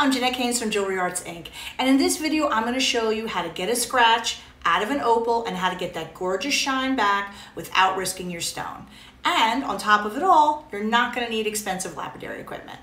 I'm Jeanette Caines from Jewelry Arts Inc. And in this video, I'm gonna show you how to get a scratch out of an opal and how to get that gorgeous shine back without risking your stone. And on top of it all, you're not gonna need expensive lapidary equipment.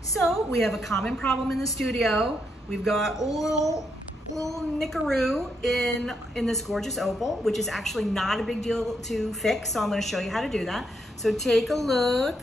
So we have a common problem in the studio. We've got a little little nickaroo in, in this gorgeous opal, which is actually not a big deal to fix. So I'm gonna show you how to do that. So take a look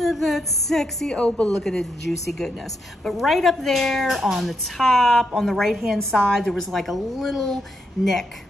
that sexy opal. Look at the juicy goodness. But right up there on the top, on the right-hand side, there was like a little nick.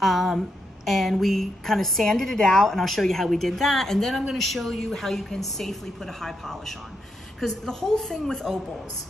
Um, and we kind of sanded it out and I'll show you how we did that. And then I'm gonna show you how you can safely put a high polish on. Because the whole thing with opals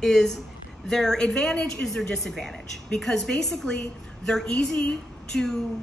is their advantage is their disadvantage because basically they're easy to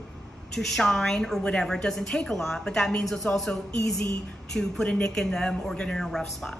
to shine or whatever. It doesn't take a lot, but that means it's also easy to put a nick in them or get in a rough spot.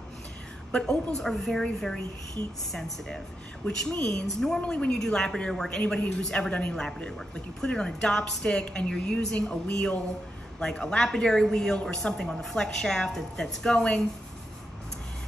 But opals are very, very heat sensitive, which means normally when you do lapidary work, anybody who's ever done any lapidary work, like you put it on a dop stick and you're using a wheel, like a lapidary wheel or something on the flex shaft that, that's going,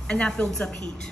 and that builds up heat.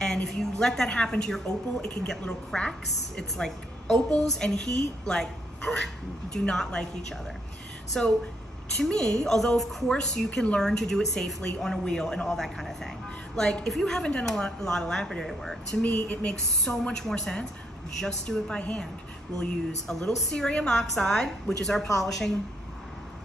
And if you let that happen to your opal, it can get little cracks. It's like opals and heat, like do not like each other. So to me, although of course you can learn to do it safely on a wheel and all that kind of thing, like if you haven't done a lot, a lot of lapidary work, to me it makes so much more sense, just do it by hand. We'll use a little cerium oxide, which is our polishing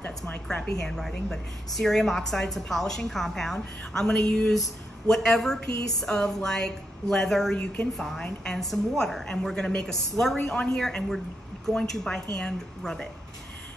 that's my crappy handwriting, but cerium oxide is a polishing compound. I'm gonna use whatever piece of like leather you can find and some water. And we're gonna make a slurry on here and we're going to by hand rub it.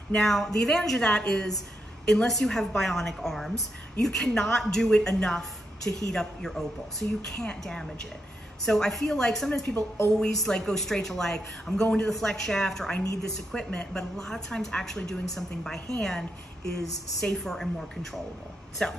Now, the advantage of that is unless you have bionic arms, you cannot do it enough to heat up your opal. So you can't damage it. So I feel like sometimes people always like go straight to like, I'm going to the flex shaft or I need this equipment, but a lot of times actually doing something by hand is safer and more controllable. So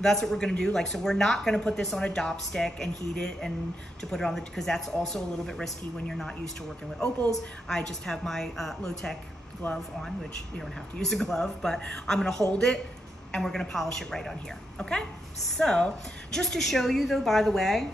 that's what we're gonna do. Like, so we're not gonna put this on a dop stick and heat it and to put it on the, because that's also a little bit risky when you're not used to working with opals. I just have my uh, low-tech glove on, which you don't have to use a glove, but I'm gonna hold it and we're gonna polish it right on here, okay? So, just to show you though, by the way,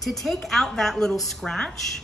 to take out that little scratch,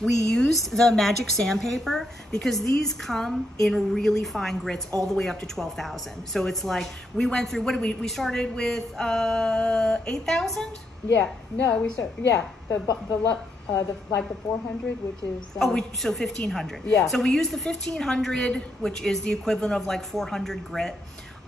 we used the magic sandpaper because these come in really fine grits all the way up to 12,000. So it's like, we went through, what did we, we started with uh, 8,000? Yeah, no, we start, yeah, the, the, uh, the, like the 400, which is. oh, we, so 1,500. Yeah. So we use the 1,500, which is the equivalent of like 400 grit.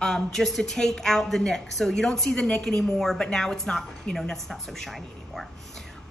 Um, just to take out the nick. So you don't see the nick anymore, but now it's not, you know, that's not so shiny anymore.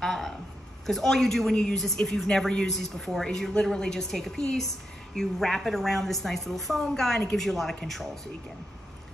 Um, because all you do when you use this, if you've never used these before, is you literally just take a piece, you wrap it around this nice little foam guy, and it gives you a lot of control so you can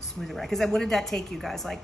smooth it right. Because what did that take you guys? Like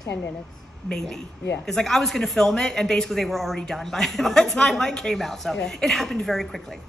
10 minutes. Maybe. Yeah. Because like I was going to film it, and basically they were already done by, by the time I came out. So Yeah. it happened very quickly.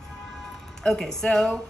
Okay, so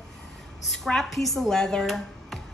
scrap piece of leather.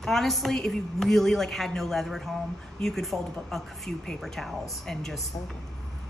Honestly, if you really like had no leather at home, you could fold up a, a few paper towels and just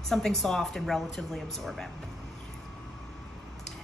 something soft and relatively absorbent.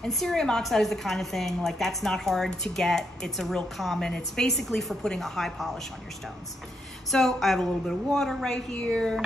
And cerium oxide is the kind of thing, like that's not hard to get. It's a real common, it's basically for putting a high polish on your stones. So I have a little bit of water right here.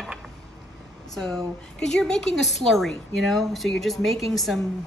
So, because you're making a slurry, you know? So you're just making some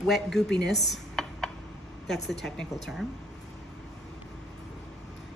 wet goopiness. That's the technical term.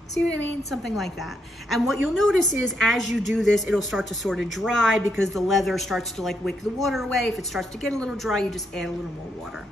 See what I mean? Something like that. And what you'll notice is as you do this, it'll start to sort of dry because the leather starts to like wick the water away. If it starts to get a little dry, you just add a little more water.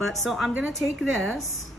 But so I'm gonna take this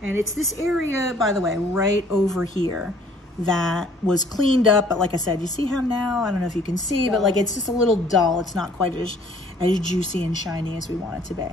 and it's this area, by the way, right over here that was cleaned up. But like I said, you see how now, I don't know if you can see, but like it's just a little dull. It's not quite as, as juicy and shiny as we want it to be.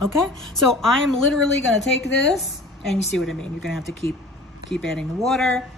Okay, so I'm literally gonna take this and you see what I mean. You're gonna have to keep keep adding the water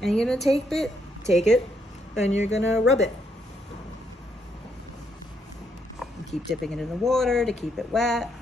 and you're gonna take it, take it, and you're gonna rub it. And keep dipping it in the water to keep it wet.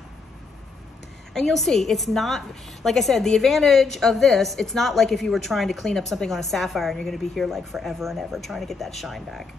And you'll see, it's not, like I said, the advantage of this, it's not like if you were trying to clean up something on a sapphire and you're gonna be here like forever and ever trying to get that shine back.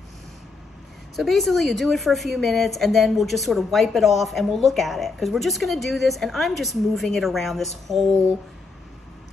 So basically you do it for a few minutes and then we'll just sort of wipe it off and we'll look at it because we're just gonna do this and I'm just moving it around this whole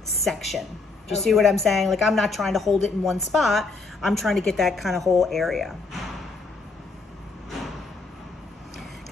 section. Do you see what I'm saying? Like I'm not trying to hold it in one spot. I'm trying to get that kind of whole area.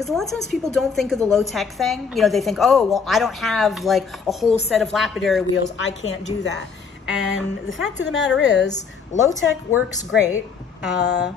Because a lot of times people don't think of the low tech thing. You know, they think, oh, well, I don't have like a whole set of lapidary wheels. I can't do that. And the fact of the matter is, low tech works great, uh,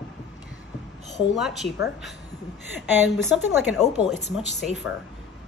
whole lot cheaper. and with something like an Opal, it's much safer,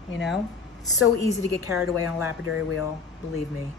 you know? It's so easy to get carried away on a lapidary wheel, believe me.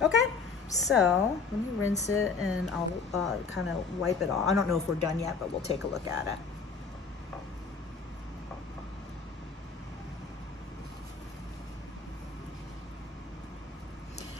Okay, so let me rinse it and I'll uh, kind of wipe it off. I don't know if we're done yet, but we'll take a look at it.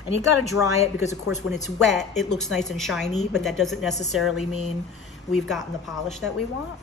And you got to dry it because, of course, when it's wet, it looks nice and shiny, but that doesn't necessarily mean we've gotten the polish that we want.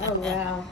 Oh, wow.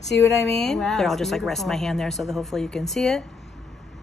See what I mean? Oh, wow, there, I'll just like rest my hand there so that hopefully you can see it.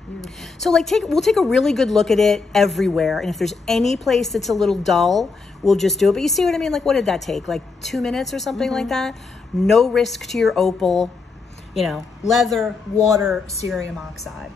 Beautiful. So like take we'll take a really good look at it everywhere. And if there's any place that's a little dull, we'll just do it. But you see what I mean? Like what did that take? Like two minutes or something like mm-hmm. that? No risk to your opal. You know, leather, water, cerium oxide.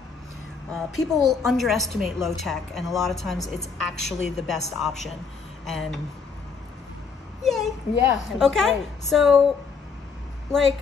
Uh, people underestimate low tech, and a lot of times it's actually the best option. And yay! Yeah. Okay, great. so like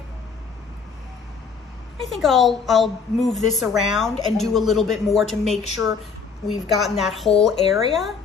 I think I'll I'll move this around and do a little bit more to make sure we've gotten that whole area.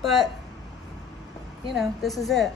But you know, this is it.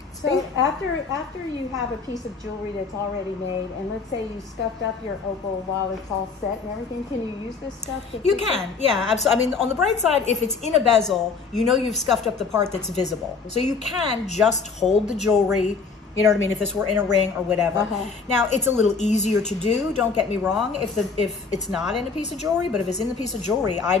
So after after you have a piece of jewelry that's already made, and let's say you scuffed up your opal while it's all set and everything, can you use this stuff? To You fix it? can, yeah, absolutely. I mean, on the bright side, if it's in a bezel, you know you've scuffed up the part that's visible. So you can just hold the jewelry. You know what I mean? If this were in a ring or whatever. Uh-huh. Now it's a little easier to do. Don't get me wrong. If the if it's not in a piece of jewelry, but if it's in the piece of jewelry, I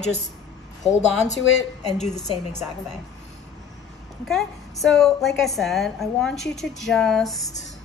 just hold on to it and do the same exact thing. Okay. So, like I said, I want you to just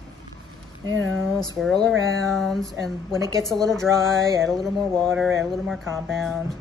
you know, swirl around, and when it gets a little dry, add a little more water, add a little more compound.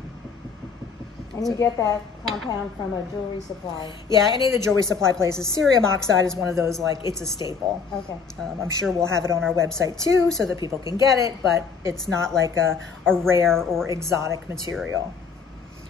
And you get that compound from a jewelry supply. Yeah, any of the jewelry supply places. Cerium oxide is one of those, like, it's a staple. Okay. Um, I'm sure we'll have it on our website too so that people can get it, but it's not like a, a rare or exotic material.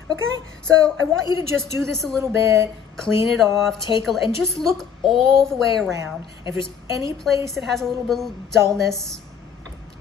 Okay, so I want you to just do this a little bit, clean it off, take a, and just look all the way around. If there's any place that has a little bit of dullness,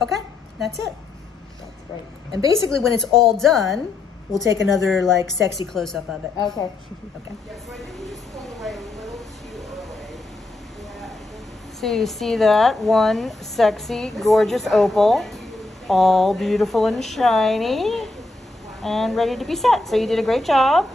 okay, that's it. That's great. And basically when it's all done, we'll take another like sexy close up of it. Okay. Okay. Yeah, so I think you just pulled away a little too early. Yeah, So you see that one sexy, gorgeous opal, all beautiful and shiny and ready to be set. So you did a great job.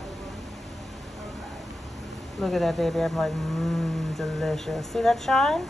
Look at that baby. I'm like, mmm, delicious. See that shine?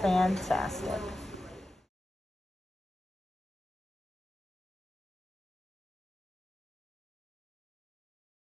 Fantastic.